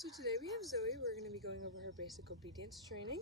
So today we have Zoey. We're going to be going over her basic obedience training.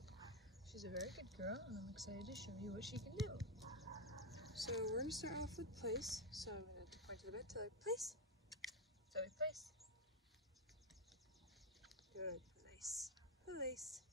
She's a very good girl, and I'm excited to show you what she can do. So we're going to start off with place. So I'm going to point to the bed, tell her place. Zoey, place. Good, place. Place.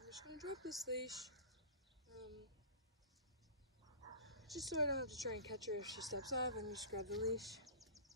I'm just going to drop this leash. Um, just so I don't have to try and catch her if she steps off and just grab the leash.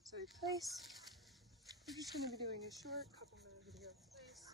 Zoey, place. We're just going to be doing a short couple minute video in place.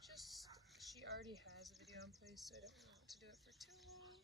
Just, she already has a video in place, so I don't want to do it for too long.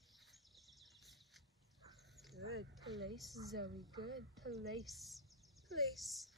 Good place, Zoey. Good place. Place.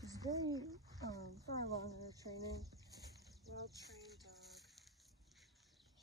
She's very um, far along in her training. Well trained dog.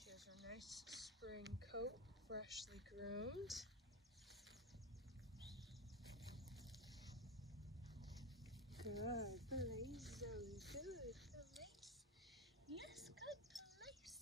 She has her nice spring coat, freshly groomed. Good place. Yes, good place.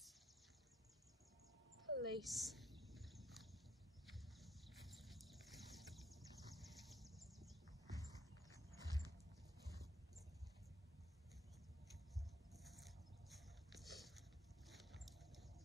Place.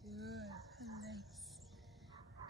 Good place.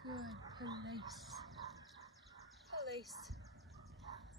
Good place. Place.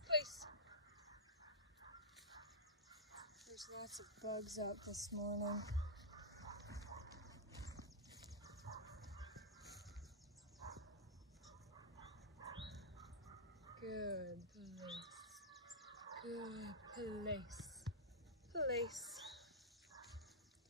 Place. There's lots of bugs out this morning. Good place. Good place. Place.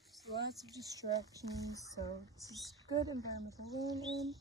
There's lots of distractions, so it's just good environment to learn in.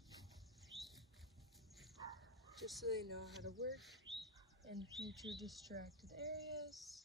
Just so they know how to work in future distracted areas.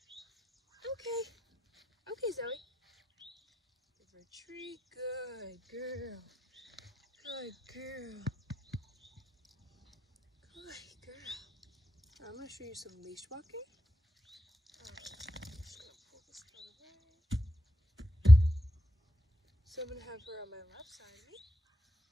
Okay. Okay, Zoey. Give her a treat. Good girl. Good girl. Good girl. Now I'm going to show you some leash walking. Just gonna pull this out of the way. So I'm going to have her on my left side of me.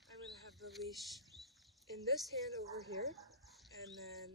I'm going to have the leash in this hand over here. And then,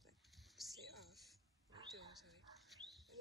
like, stay off. What are you doing, Zoey?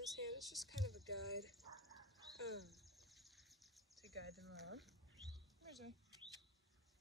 In this hand. It's just kind of a guide um, to guide them around. Where's I?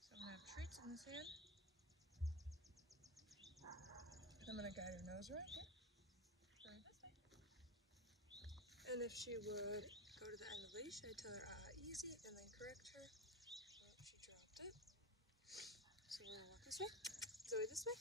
So I'm gonna have treats in this hand. And I'm gonna guide her nose right here. And if she would go to the end of the leash, I'd tell her ah easy and then correct her. Oh, she dropped it. So we're gonna walk this way. Zoey this way.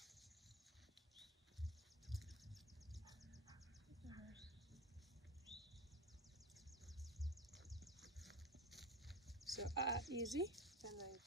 So uh, easy, and then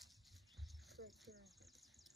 correct her.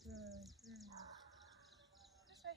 Good, good. This way.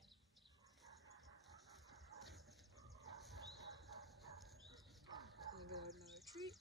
And go another treat.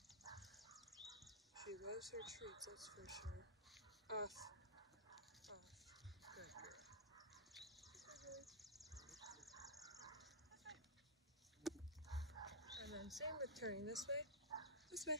She loves her treats, that's for sure. Off. Off. Good girl. And then same with turning this way. This way.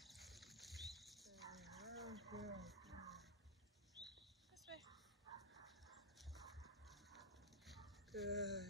This way. Good.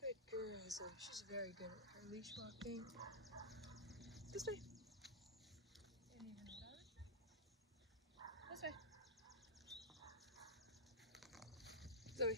Good girl, Zoey. She's very good at her leash walking. This way. And even the other way. This way. Zoey.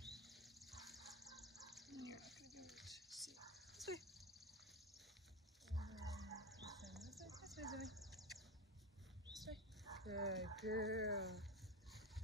You're not gonna be able to see. This way. And then this way, this way, Zoey. This way. Good girl.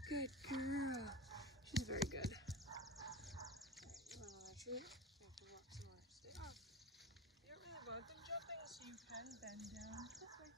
Good girl. She's very good. You really jumping, so you can bend down this way.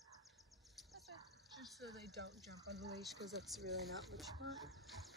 This way. Just so they don't jump on the leash, because that's really not what you want.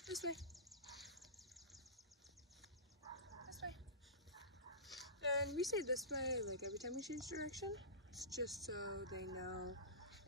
This way. This way. And we say this way, like every time we change direction. It's just so they know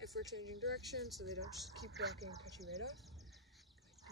if we're changing direction, so they don't just keep walking and cut you right off.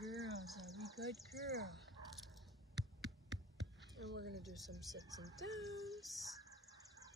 Good girl, Zoey. Good girl. And we're gonna do some sits and downs.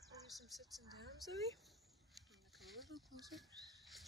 Gonna do some sits and downs, Zoey. I'm gonna come a little closer.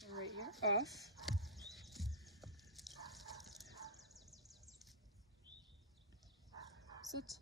And right here, off. Sit.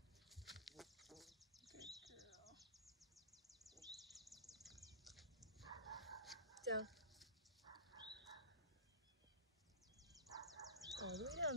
Good girl.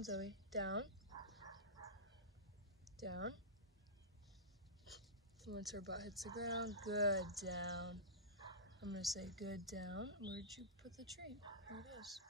Down, Zoey. Down. Down. Once her butt hits the ground, good down. I'm gonna say good down. Where'd you put the treat? Here it is.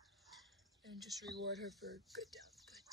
And just reward her for good down, good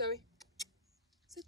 down. Zoey, sit.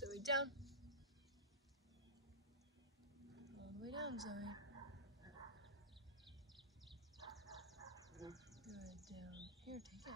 Zoey, down. All the way down, Zoey. Good down. Here, take it.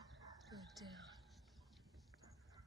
Good down.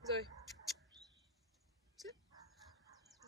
Zoey. Sit.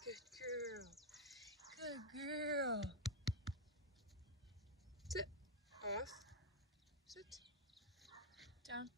Good girl. Good girl. Sit. Off. Sit. Down.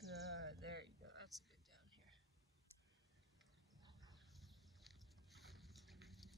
Good. There you go. That's a good down here.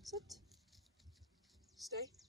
Sit. Stay. Stay.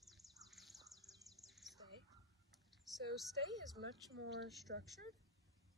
So stay is much more structured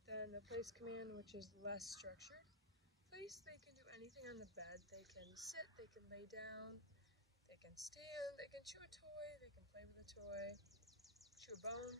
than the place command, which is less structured. Place, they can do anything on the bed. They can sit, they can lay down, they can stand, they can chew a toy, they can play with a toy, chew a bone,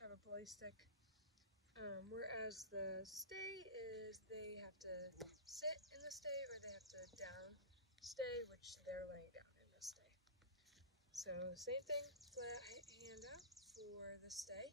have a play stick. Um, whereas the stay is they have to sit in the stay or they have to down stay, which they're laying down in the stay. So same thing, flat hand out for the stay.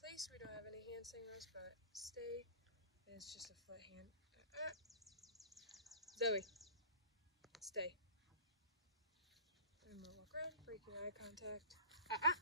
Place, we don't have any hand signals, but stay is just a foot hand. Uh, uh. Zoey, stay. And we'll look around, breaking eye contact. Uh, uh.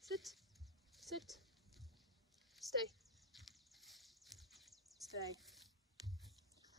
Sit, sit, stay, stay.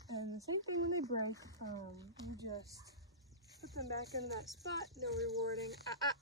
And the same thing when they break, um, you just put them back in that spot, no rewarding. Uh, uh.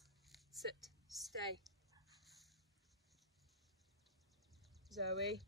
Sit, stay. Zoey.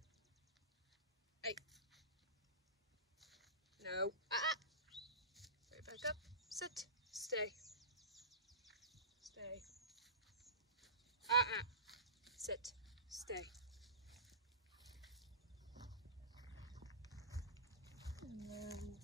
Hey. No. Ah. ah. Right back up. Sit. Stay. Stay. Ah. ah. Sit. Stay. Then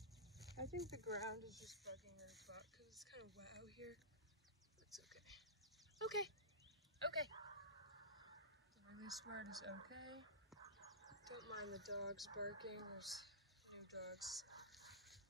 I think the ground is just bugging her butt because it's kind of wet out here. It's. Okay. Okay. Word is okay. Don't mind the dogs barking. There's new dogs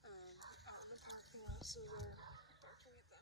um, out in the parking lot, so they're barking at them.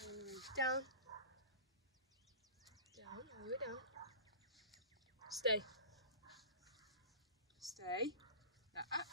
And reach down. Down, all the way down. Stay. Stay. Uh-uh.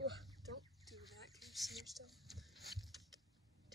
Oh, don't do that. Can you see her still?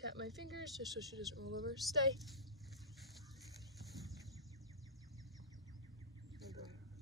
Tap my fingers just so she doesn't roll over. Stay.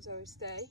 Zoey, stay.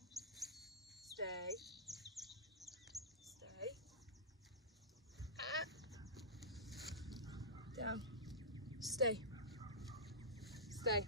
Stay. Stay. Ah. Down. Stay. Stay.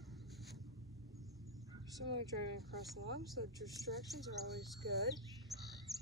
Someone driving across the lawn, so distractions are always good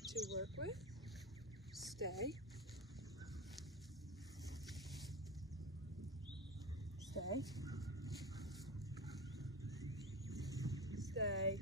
to work with. Stay. Stay. Stay.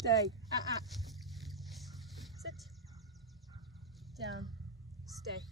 Stay. Uh-uh. Sit. Down. Stay.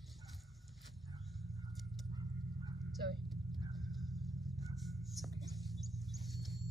Zoey.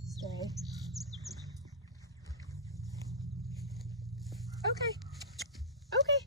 Stay. Okay. Okay.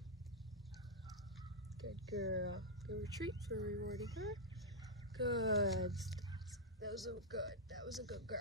Good girl. Go retreat for rewarding her. Good. That was a good. That was a good girl.